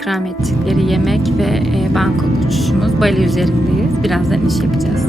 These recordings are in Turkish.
ikram ettikleri yemek ve e, Bangkok uçuşumuz. Bali üzerindeyiz. Birazdan iş yapacağız.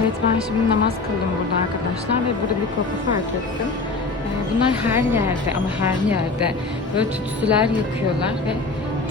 Evet ben şimdi namaz kıldım burada arkadaşlar ve burada bir koku fark ettim. Ee, Bunlar her yerde ama her yerde böyle tütsüler yakıyorlar ve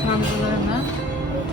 tanrılarına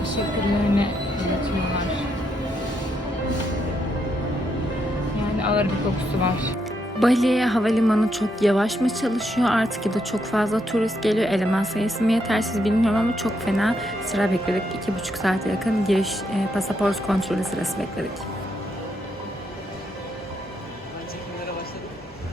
teşekkürlerini iletiyorlar. Ağır bir kokusu var. Bali havalimanı çok yavaş mı çalışıyor artık ya da çok fazla turist geliyor eleman sayısı mı yetersiz bilmiyorum ama çok fena sıra bekledik. iki buçuk saate yakın giriş e, pasaport kontrolü sırası bekledik.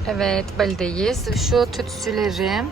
Evet, Bali'deyiz. Şu tütsüleri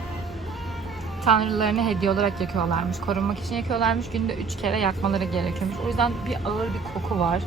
tanrılarına hediye olarak yakıyorlarmış. Korunmak için yakıyorlarmış. Günde üç kere yakmaları gerekiyormuş. O yüzden bir ağır bir koku var.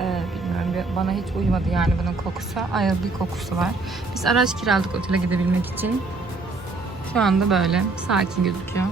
Ee, bilmiyorum bana hiç uymadı yani bunun kokusu. Bir kokusu var. Biz araç kiraladık otele gidebilmek için. Şu anda böyle sakin gözüküyor.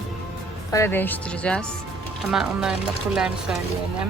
Para değiştireceğiz. Hemen onların da turlarını söyleyelim.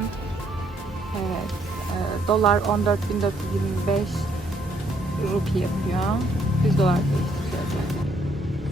Evet. e, dolar 14.425 rupi yapıyor. 100 dolar değiştireceğiz.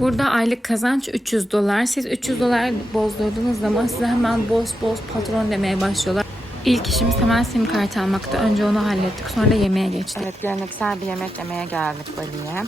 Burada aylık kazanç 300 dolar. Siz 300 dolar bozdurduğunuz zaman size hemen boz boz patron demeye başlıyorlar. İlk işimiz hemen sim kart almakta. Önce onu hallettik. Sonra da yemeğe geçtik. Evet geleneksel bir yemek yemeye geldik Bali'ye.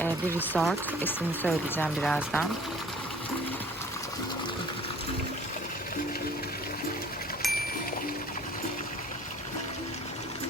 Ee, bir resort. İsmini söyleyeceğim birazdan.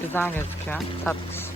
Güzel gözüküyor. Tatlı.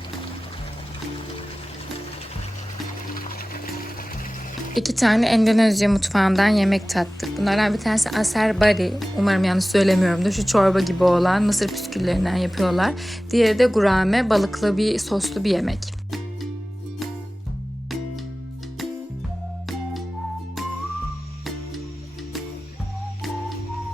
İki tane Endonezya mutfağından yemek tattık. Bunlardan bir tanesi aser bari. Umarım yanlış söylemiyorumdur. Şu çorba gibi olan mısır püsküllerinden yapıyorlar. Diğeri de gurame, balıklı bir soslu bir yemek.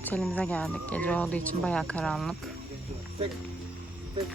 Otelimize geldik. Gece olduğu için bayağı karanlık. Şöyle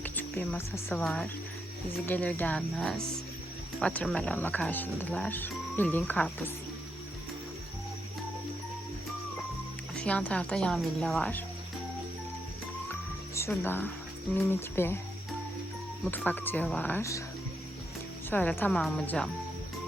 küçük bir masası var. Bizi gelir gelmez watermelonla karşıladılar. Bildiğin karpuz. Şu yan tarafta yan villa var. Şurada minik bir mutfakçığı var. Şöyle tamamı cam.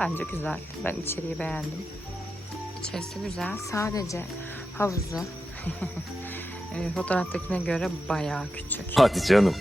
Bence güzel. Ben içeriği beğendim. İçerisi güzel. Sadece havuzu e, fotoğraftakine göre bayağı küçük. Hadi canım.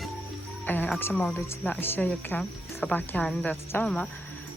Ee, akşam olduğu için ben ışığı yakıyorum. Sabahki halini de atacağım ama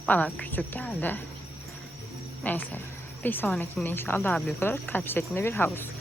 bana küçük geldi. Neyse. Bir sonrakinde inşallah daha büyük olur. Kalp şeklinde bir havuz.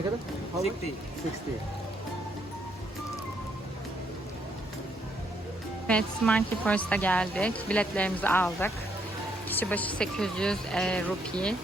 Ne kadar? 60. 60. Evet, Monkey Forest'a geldik. Biletlerimizi aldık. Kişi başı 800 e, rupi.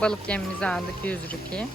Balık yemimizi aldık 100 rupi.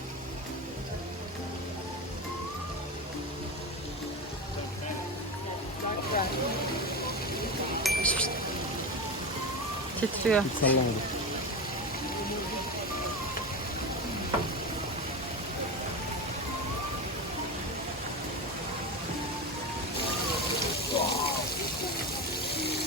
Titriyor. Hiç sallamadım.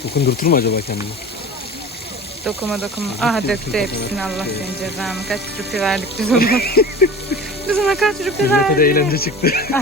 Dokundurtur mu acaba kendini? Dokuma dokuma. Ah döktü hepsini Allah senin cezanı. Kaç rupi verdik biz ona. biz ona kaç rupi Millete verdik. de eğlence çıktı.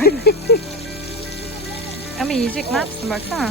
Ama yiyecek ne yapsın baksana.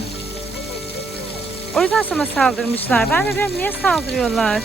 O yüzden sana saldırmışlar. Ben de diyorum niye saldırıyorlar?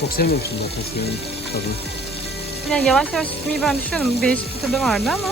Çok sevmemiştim zaten suyun tadını. Yani yavaş yavaş içmeyi ben düşünüyordum. Değişik bir tadı vardı ama.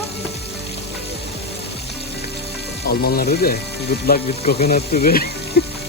Almanlar dedi good luck with coconut dedi.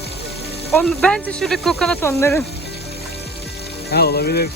Onu, bence şurada kokonat onların. ha olabilir.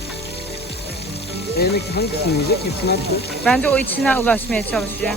Ne hangisini yiyecek? Hepsini attı. Bence o içine ulaşmaya çalışıyor.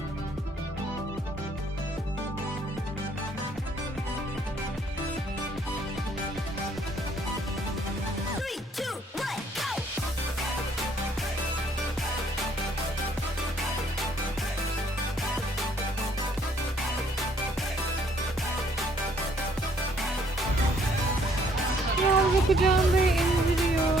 Kucağında emziriyor.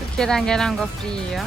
Türkiye'den gelen gofri yiyor.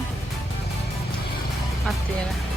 Attı yere.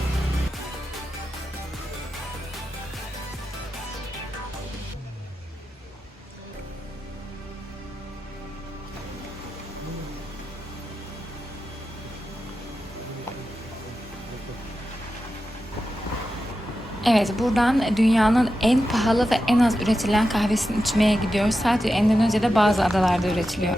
Evet, buradan dünyanın en pahalı ve en az üretilen kahvesini içmeye gidiyoruz. Sadece Endonezya'da bazı adalarda üretiliyor.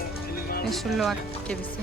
Ve şu luwak kedisi.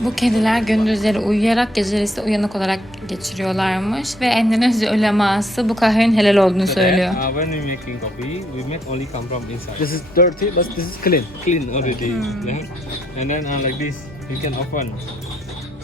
Bu kediler gündüzleri uyuyarak geceleri ise uyanık olarak geçiriyorlarmış ve Endonezya uleması bu kahvenin helal olduğunu söylüyor. Uh, when we making coffee, we make only come from inside. This is dirty but this is clean. Clean already, yeah. And then uh, like this, you can open.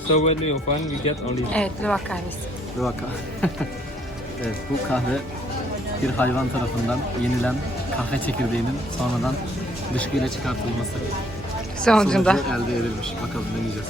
So when we open, we get only Evet, luwak kahvesi. Bir vaka. evet bu kahve bir hayvan tarafından yenilen kahve çekirdeğinin sonradan dışkıyla çıkartılması Sonucunda. sonucu elde edilmiş. Bakalım deneyeceğiz.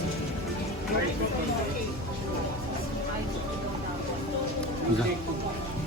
Güzel.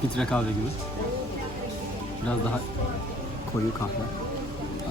Filtre kahve gibi. Biraz daha koyu kahve.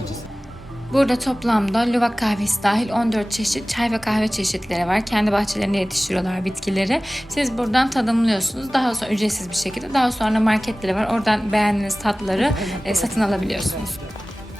Acısı. Burada toplamda luvak kahvesi dahil 14 çeşit çay ve kahve çeşitleri var. Kendi bahçelerinde yetiştiriyorlar bitkileri. Siz buradan tadımlıyorsunuz. Daha sonra ücretsiz bir şekilde. Daha sonra marketleri var. Oradan beğendiğiniz tatları e, satın alabiliyorsunuz.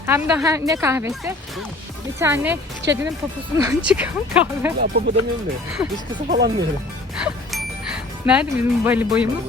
Hem de her ne kahvesi? Bir tane kedinin poposundan çıkan kahve. Ya popo demiyorum da. Dışkısı falan diyorum. Nerede bizim vali boyumuz?